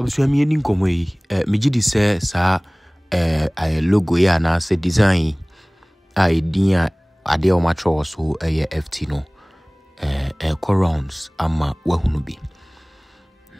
abusua mi ani nkɔmmɔ yi. Eh, megye di sɛ saa eh, eh, logo yi anaasɛ design a ɛdin a adeɛ a wɔmatwerɛ wɔ so ɛyɛ ft no eh, ɛkɔ rounds ama woahunu bi.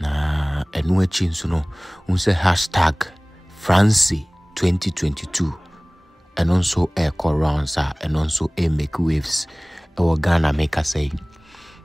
Na ɛno akyi nso no wohu sɛ hashtag france 2022 ɛno nso ɛkɔ rounds a ɛno nso ɛmake waves ɛwɔ ghana mekasa yi.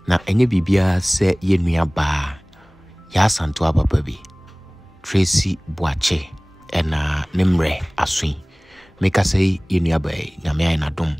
Na ɛnyɛ biribiara sɛ yɛ nua baa yɛasanto ababa bi tracy boakye ɛna ne mmerɛ aso yi mekasa yi yɛ nua baa yi nyame ayɛ n'adom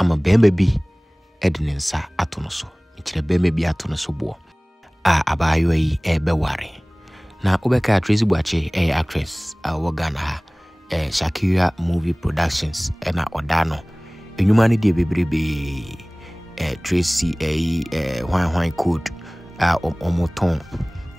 ama barima bi ɛde ne nsa ato no so. Nkyerɛ barima bi ato no so boɔ a abaayewa yi ɛrebɛware. Na wobɛka a tracy boakye ɛyɛ actress a wɔwɔ ghana ha eh, shakira movie productions ɛna ɔda no nnwuma no deɛ bebrebee eh, tracy ɛyi eh, hwan hwan code a ɔmo tɔn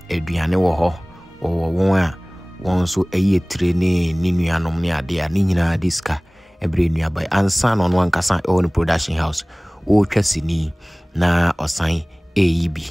aduane wɔ hɔ. Wɔwɔ wɔn a wɔn nso ɛyi etire ne ne nuanom ne adeɛ a ne nyinaa de sika ɛbrɛ nnuaba yi. Ansa na ɔno ankasa ɛwɔ ne production house ɔretwa sini na ɔsan ɛreyi bi.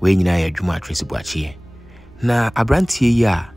Wɔn nyinaa yɛ adwuma a tracy buakyeɛ na aberanteɛ yi a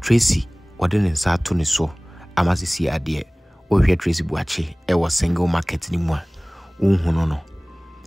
tracy wɔde ne nsa ato ne so ama sisi adeɛ wɔhwɛ tracy buakye ɛwɔ single market ne mu a wohu no no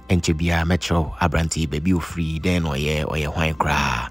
ɛnkyɛ biara mɛkyerɛw aberante yi baabi ofiri dɛn na ɔyɛ ɔyɛ hwan koraa.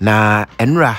Na ɛnora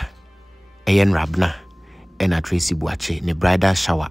ɛyɛ nrabena. Ɛna tracy buakye ne bridal shower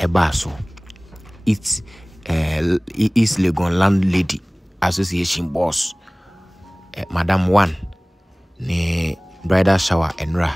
ɛbaa so. It uh, east legon landlady association boss uh, madam one ne bridal shower ɛnora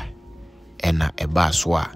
ɛna ɛbaa so a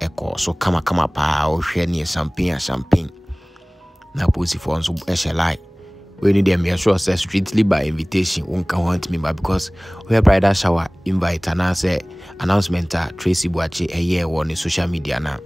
ɛkɔ so kamakama paa wohwɛ ne champagne a champagne. Na posifoɔ nso ɛhyɛ line wei ni deɛ mmea sure sɛ strictly by invitation wonka ho antumi ba because woyɛ bridal shower invite anaasɛ announcement a tracy boakye ɛyɛɛ wɔ ne social media no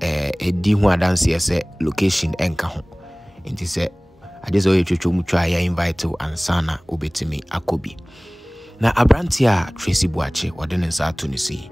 ɛdi ho adanseɛ sɛ location ɛnka ho. Nti sɛ agye sɛ woyɛ twotwo mu twa a yɛ invite wo ansa na wobɛtumi akɔ bi na aberanteɛ a tracy boakye wɔde ne nsa ato no so yi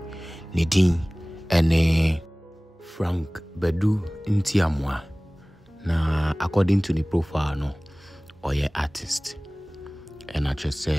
ne din ɛne frank badu ntiamoa na according to ne profile no ɔyɛ artist. Ɛna kyerɛ sɛ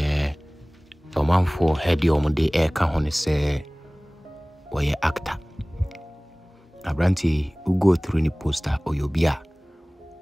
ɔmanfoɔ ɛde ɔmo de ɛreka ho ne sɛ ɔyɛ actor. Aberanteɛ wo go through ne poster ɔyɛ obi a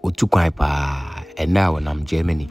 ɔtu kwan paa ɛnɛ a ɔnam germany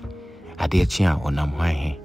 adeɛ kye a ɔnam hwanhe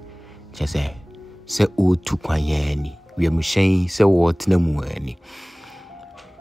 kyerɛ sɛ sɛ ɔretu kwan yɛ ani wiemhyɛn sɛ wɔtena mu ani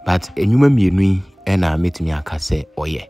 but nnwuma mmienu yi ɛna mɛtumi aka sɛ ɔyɛ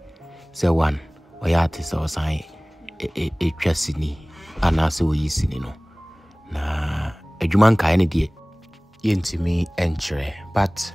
sɛ one ɔyɛ artist a ɔsan ɛtwa sini anaasɛ ɔyi sini no. Na adwuma nkaeɛ no deɛ yɛntumi nkyerɛ but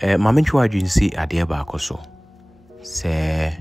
eh, ma mentwe adwene si adeɛ baako so. Sɛ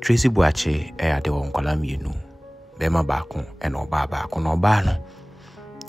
tracy boakye ɛyɛ ade wɔ nkwala mmienu bɛrima baako ɛna ɔbaa baako. Na ɔbaa no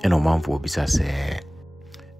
ɛna ɔmanfoɔ bisa sɛ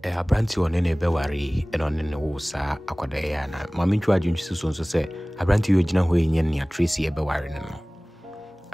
aberante ɔne ne bɛware yi ɔne ne wo saa akwadaa yi ana ma mentwe adwene si so nso sɛ aberante yi ɔgyina hɔ yi nyɛ nea tracy ɛbɛware no no.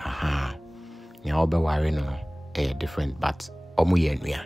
Aha. Nea ɔbɛware no ɛyɛ different but ɔmo yɛ nnua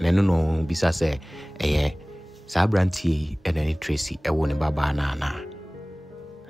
na ɛno na ɔmo bisa sɛ ɛyɛ saa aberanteɛ yi ɛna ne tracy ɛwɔ ne babaa no ana?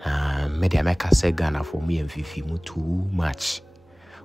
Na mmɛdeɛ mɛka sɛ ghanafoɔ mo yɛ mfifi mu too much.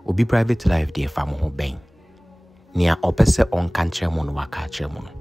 Obi private life deɛ fa mo ho bɛn? Nea ɔpɛ sɛ ɔnka nkyerɛ mo no waka akyerɛ mo no.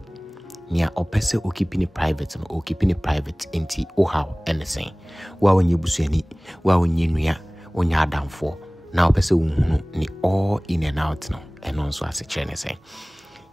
Nea ɔpɛ sɛ ɔkipi ne private no ɔkipi ne private nti wohaw ɛne sɛn? Wo a wonyɛ busuani wo a wonyɛ wonyɛ adamfoɔ. Na wopɛ sɛ wohunu ne all in and out no ɛno nso asekyerɛ ne sɛ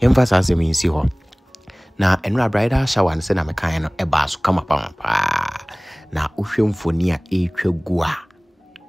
yɛmfa saa asɛm nsi hɔ. Na ɛnora bridal shower no sɛ na mekaeɛ no ɛbaa so kama pama paa. Na wohwɛ mfoni a ɛretwa gu a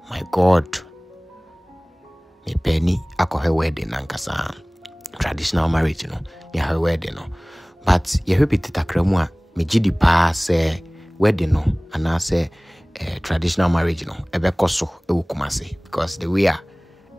my god mepɛni akɔhwɛ wedding nankasa traditional marriage no ne ahwɛ wedding no. But yɛhwɛ pete takra mu a megye di paa sɛ wedding no anaasɛ traditional marriage no ɛbɛkɔ so ɛwɔ kumase because the way a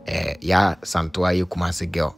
eh, yɛ santoa yɛ kumase girl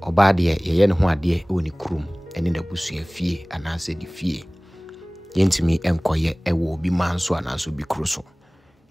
ɔbaa deɛ yɛyɛ ne ho adeɛ ɛwɔ ne kurom ɛne n'abusua fie anaasɛ ne fie. Yɛntumi nkɔyɛ ɛwɔ obi ma nso anaasɛ obi kuro so.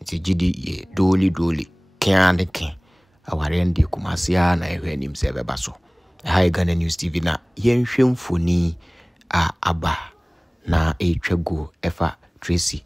Nti gye yɛ dooli dooli kea ne ke awareɛ no deɛ kumase a na ɛhwɛ anim sɛ ɛbɛba so. Ɛha yɛ ghana news tv na yɛnhwɛ mfoni a aba na ɛretwa go ɛfa tracy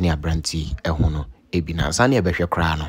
ne aberante ɛho no ebi na ne yɛbɛhwɛ koraa no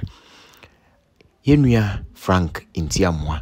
yɛnnua frank ntiamoa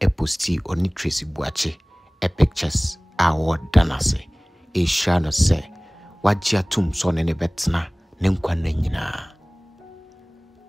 ɛposti ɔne tracy buakye pictures a wɔda no ase ɛhyira no sɛ wagye atom sɛ ɔne ne bɛtena ne nkwa no nyinaa.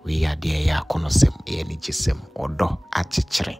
Wei adeɛ ɛyɛ akɔnɔsɛm ɛyɛ ne gyesɛm ɔdɔ akyekyere.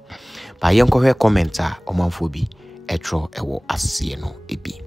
Ba yɛnkɔhwɛ comment a ɔmanfoɔ bi ɛtwerɛ ɛwɔ aseɛ no bi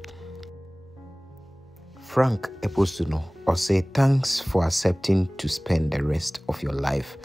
frank epostu no ɔsɛ thanks for accepting to spend the rest of your life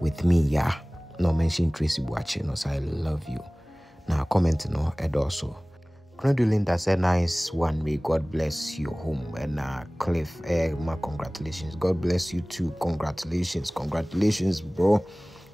with me Yeah, no mention tracy no sɛ i love you Now comment no ɛdɔɔso Credo Linda said, nice one. May God bless your home. And uh, Cliff, eh, my congratulations. God bless you too. Congratulations. Congratulations, bro.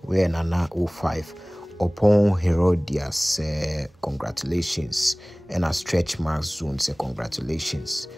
We're Nana 05. Upon Herodias, uh, congratulations. And a stretch mark zone, say congratulations.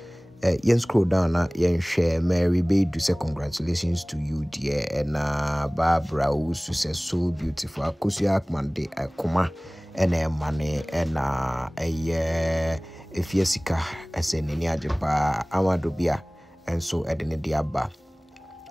Uh, yɛn scroll down na yɛnhwɛ mary beidu sɛ congratulations to you dear. Ɛna uh, barbara wosu sɛ so beautiful. Akosua akman de akoma ɛna ɛma ne ɛna ɛyɛ efie sika ɛsɛ n'ani agye paa amado bi a ɛde ne de aba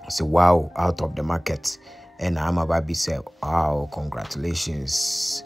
sɛ wow out of the market. Ɛna ama ba bi sɛ wow congratulations.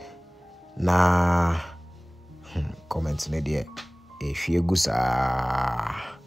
Na hmm, comment ne deɛ ehwie gu saa.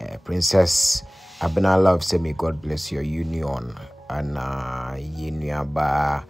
Uh, Princess Abena Love say, May God bless your union. And uh, Yenuaba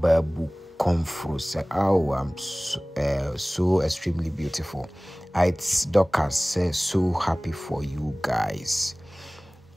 Babu Comfort say, Oh, I'm so, uh, so extremely beautiful. It's Dorcas say, So happy for you guys.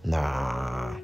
Na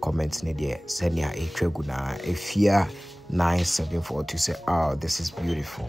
comment ne deɛ sɛnea ɛtwa gu na ɛfia 9742 say, Oh, this is beautiful.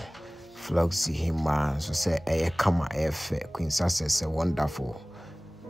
Floxy Hima nso sɛ ɛyɛ kama ɛyɛ fɛ. Queen Success sɛ wonderful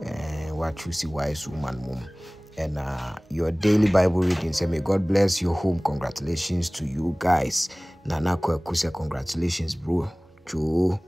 ɛɛ wachusi wise woman mom. And uh, your daily Bible reading say may God bless your home. Congratulations to you guys. Nana Kweku say congratulations bro. Joe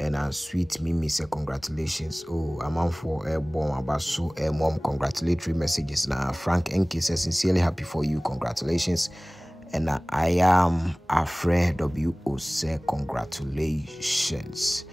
and uh, sweet Mimi say congratulations. Oh amanfo ɛbɔ aba so ɛmɔm congratulatory messages. Na Frank Enke say sincerely happy for you. Congratulations and I am you. say congratulations.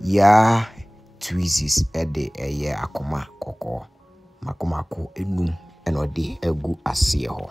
Yeah, tweezes ɛde ɛyɛ akoma kɔkɔɔ makomako enum ɔde ɛgu aseɛ hɔ.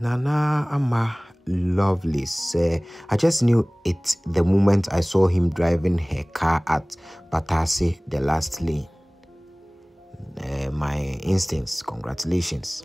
Nana Ama Lovely say, I just knew it the moment I saw him driving her car at Batase, the last lane. Uh, my instincts, congratulations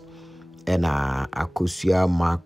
ɛna akosua ma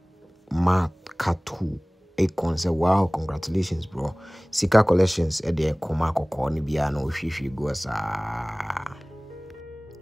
makatu akon sɛ wow congratulations bro. Sika collections ɛde kɔma kɔkɔɔ no biara na ɔhwehwɛ gu saa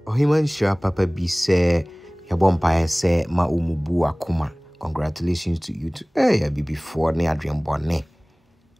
ɔhema nhyira papa bi sɛ yɛbɔ mpaeɛ sɛ ma ɔmubu akoma. Congratulations to you too. Ɛyɛ bibifoɔ ne adwenbɔne.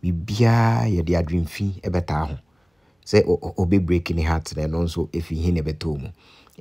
Biribiaa yɛde adwemfi ɛbɛtaa ho. Sɛ ɔbɛbreki ne heart na nso ɛfiri hi na ɛbɛtɔ mu.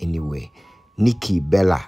Anyway nikki bella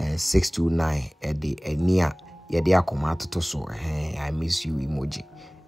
Eh, 629 ɛde eh, eh, ani a yɛde akoma atoto so i miss you emoji.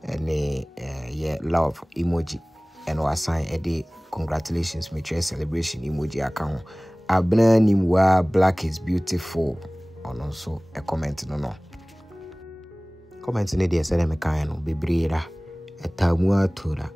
Uh, yɛ love emoji. Ɛna wasan ɛde congratulations metwerɛ celebration emoji aka ho abena nim waa black is beautiful. Oh, Ɔno nso ɛcomment no no. Comment no deɛ sɛdeɛ mekaeɛ no bebree da. Ɛtaa mu atora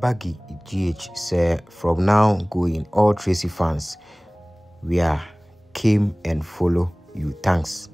baggy gh sɛ from now going all tracy fans we are came and follow you. Thanks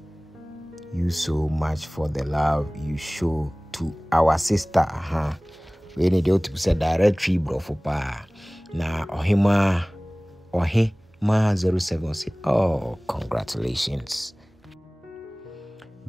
you so much for the love you show to our sister. Uh-huh. We need to say directory bro for pa. Na ohe ma 07 say oh congratulations.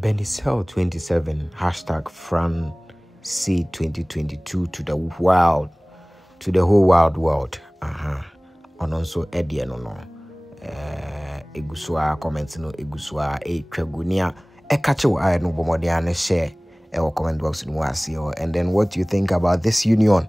Benicel 27 hashtag Fran C 2022 to the world to the whole wild world. Uh-huh. Ɔno nso ɛdeɛ no no. Uh, ɛgu so comment no ɛgu so a ɛtwa gu ne a no bɔmmɔden a no hyɛ ɛwɔ comment box no mu aseɛ and then what you think about this union?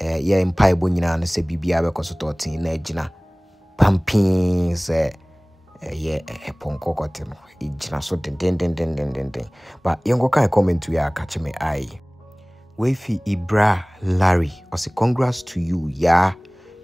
Uh, yɛ mpaebɔ nyinaa no sɛ biribiaa bɛkɔ so tɔɔten na agyina pampii sɛ ɛyɛ ɛpɔnkɔ kɔte no. Ɛgyina so dendendendendenden but yɛnkɔka comment yi a ka kye me ae. Weifi ibra larry ɔsɛ congrats to you ya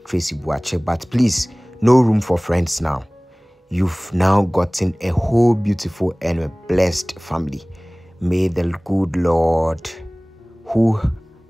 tracy boakye but please no room for friends now You've now gotten a whole beautiful and a blessed family. May the good Lord, who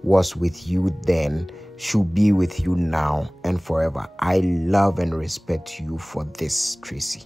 was with you then, should be with you now and forever. I love and respect you for this, Tracy.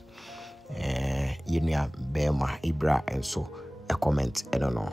Uh, yɛnua bɛrima ibra so a comment I don't know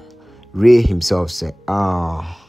Ray himself said ah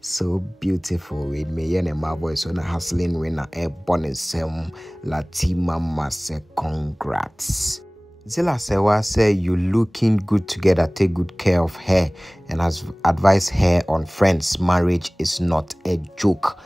so beautiful. With me and my voice on a hustling winner a bonus some Latima say congrats. Zilla Sewa say you looking good together. Take good care of her and has advised her on friends. Marriage is not a joke.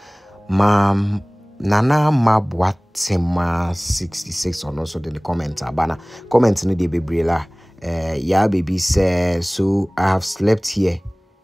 Ma'am nana mabwatema 66 ɔno nso de ne comment aba na comment no deɛ bebree la uh, yeah baby says so i have slept here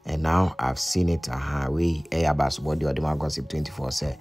and now i've seen it aha wei ɛyɛ abasobɔ deɛ ɔde ma gossip 24 sɛ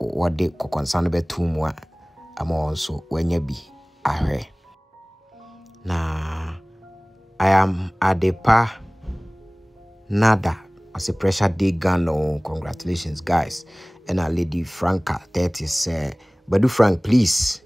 wɔde kɔkɔnsa no bɛto mu a ama wɔn nso wɔanya bi ahwɛ na i am adepa nada as a pressure day gun no congratulations guys. And a lady Franca that is uh, Badu Frank please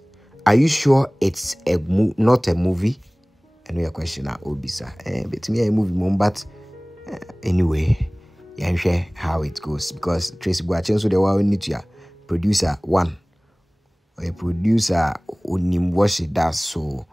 are you sure it's a mo- not a movie? I know your question at Obisa eh, but me a movie mom but anyway share how it goes because Tracy Boachen so the one need to producer one a producer onim what she does so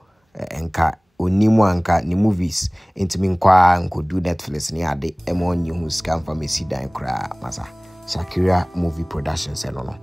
enka onim anka ne movies ntumi nkɔ a nkɔdu netflix ne ade ɛma ɔnye ho sika mfa mɛsi dan koraa masa Shakira Movie Productions and no.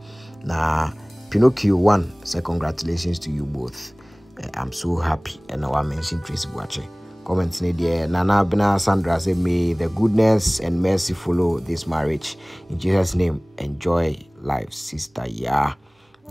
Now Pinocchio one, say congratulations to you both. Uh, I'm so happy and I mentioned Tracy Buache. Comments in there. Nana Bina Sandra say may the goodness and mercy follow this marriage. In Jesus' name, enjoy life, sister. Yeah.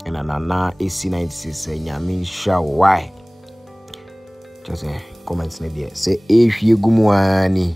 And Nana AC96 say Nyamin Shao why? Just a comments in there. Say if you gumwani.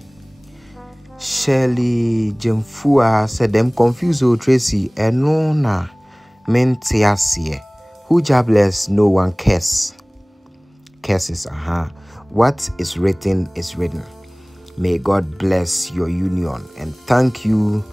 Shirley Jemfua said them confuse o Tracy eh, ɛno na mente aseɛ who jobless no one cares curses aha uh-huh. What is written is written. May God bless your union and thank you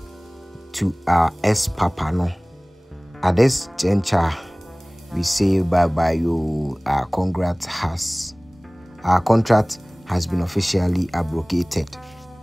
to our ex papa no? At this juncture we say bye bye you our contract has our contract has been officially abrogated.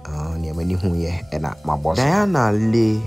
Ah, nneɛma ni hu yɛ ɛna mabɔ so diana lee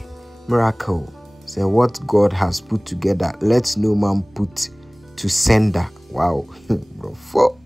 miracle. Say what god has put together let no man put to sender. Wow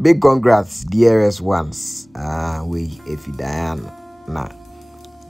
big congrats dearest ones. Ah wei efi diana na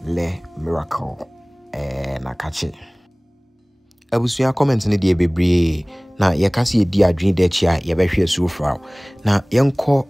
le miracle. Ɛɛ na kakye abusua comment no deɛ bebree. Na yɛka sɛ yɛdi adwene da akyi a yɛbɛhwɛ asuro fra na yɛnkɔ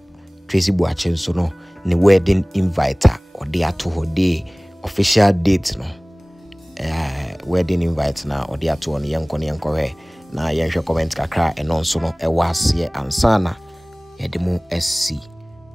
tracy buakye nso no ne wedding invite a ɔde ato hɔ de official date no. Uh, wedding invite na ɔde ato hɔ no yɛnkɔ no yɛnkɔhwɛ na yɛnhwɛ comment kakra ɛno nso no ɛwɔ aseɛ ansa na yɛde mu asi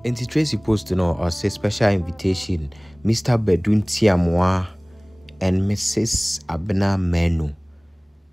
nti tracy post no ɔsɛ special invitation mr badu ntiamoa and mrs abena menu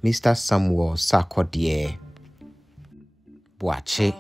mr samuel sakodeɛ. Boakye.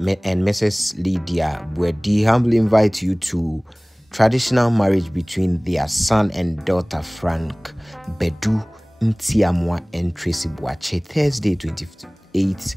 And Mrs. Lydia Buedi humbly invite you to traditional marriage between their son and daughter Frank Bedu Ntiamoa and Tracy Boakye Thursday 28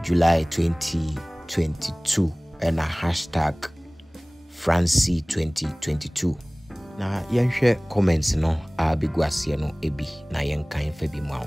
July 2022 and a hashtag Francie 2022 na yɛnhwɛ comments no a bɛgu aseɛ no ebi na yɛnkan fa bi mu a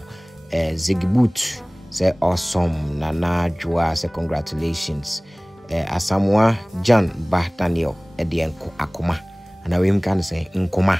eh, Zigboot sɛ awesome nana adwoa sɛ congratulations. Eh, asamoa john ba daniel ɛdeɛ nko akoma. Anaa wei mka no sɛ nkoma.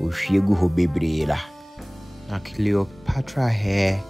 Ohwie gu hɔ bebree la. Na cleopatra hair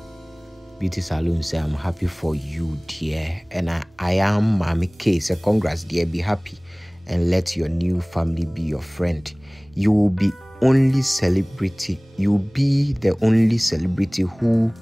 beauty salon sɛ i'm happy for you dear and i I am maame k sɛ congrats dear be happy and let your new family be your friend you will be only celebrity you will be the only celebrity who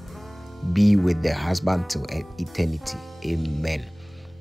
be with the husband till eternity. Amen.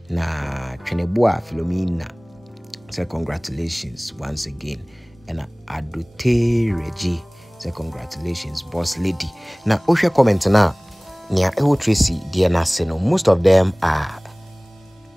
Na Twenebua Philomena say congratulations once again. And Adote Reggie say congratulations, boss lady. Now, Osha comment now. Nia Ewo Tracy, dear Nasino, most of them are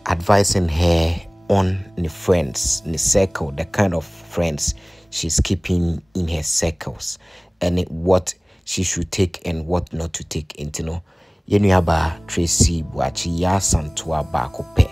advising her on the friends, the circle, the kind of friends she's keeping in her circles, and what she should take and what not to take into no yɛnnuaba tracy boakye yɛ asantoa baako pɛ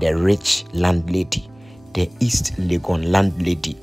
the rich landlady the east legon landlady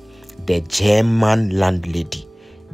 the german landlady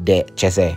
the kyɛ sɛ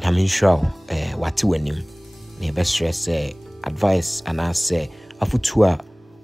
nyame nhyira wo na yɛbɛserɛ sɛ advice anaasɛ afotuo a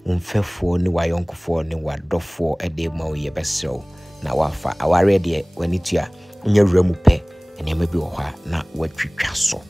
wo mfɛfoɔ ne wayɔnkofoɔ ne wadɔfoɔ de ma wo yɛbɛserɛ wo na wafa awareɛ deɛ w'ani tua nyɛ wura mu pɛ nneɛma bi wɔ hɔ a na watwitwa so.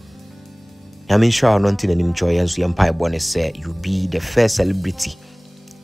Nyame nhyira wo no nti n'anim kyɛ yɛn nso yɛmpaebɔ ne sɛ you be the first celebrity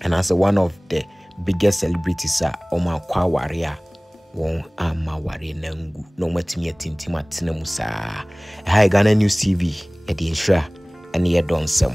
anaasɛ one of the biggest celebrities a ɔmo akɔ aware a wɔn ama aware no angu na ɔmo atumi atintim atena mu saa. Ɛha yɛ ghana news tv yɛde nhyira ɛne yɛdɔ nsɛm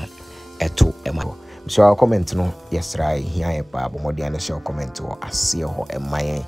ɛto ɛma. Hɔ nhyɛ wɔ comment no yɛsra yɛhia yɛ paa. Bɔ mmɔden ano hyɛ comment wɔ aseɛ hɔ ɛma yɛn.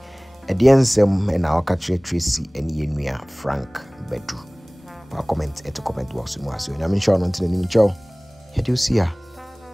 Ɛdeɛ nsɛm ɛna wɔka kyerɛ tracy ɛne yɛn nua frank badu. Wɔ comment ɛto comment box mu ase. Onyame nhyɛ ɔno ntina nim nkyɛw yɛde wo si a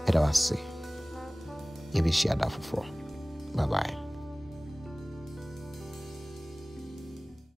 ɛda wase yɛbɛhyia da foforɔ. Bye bye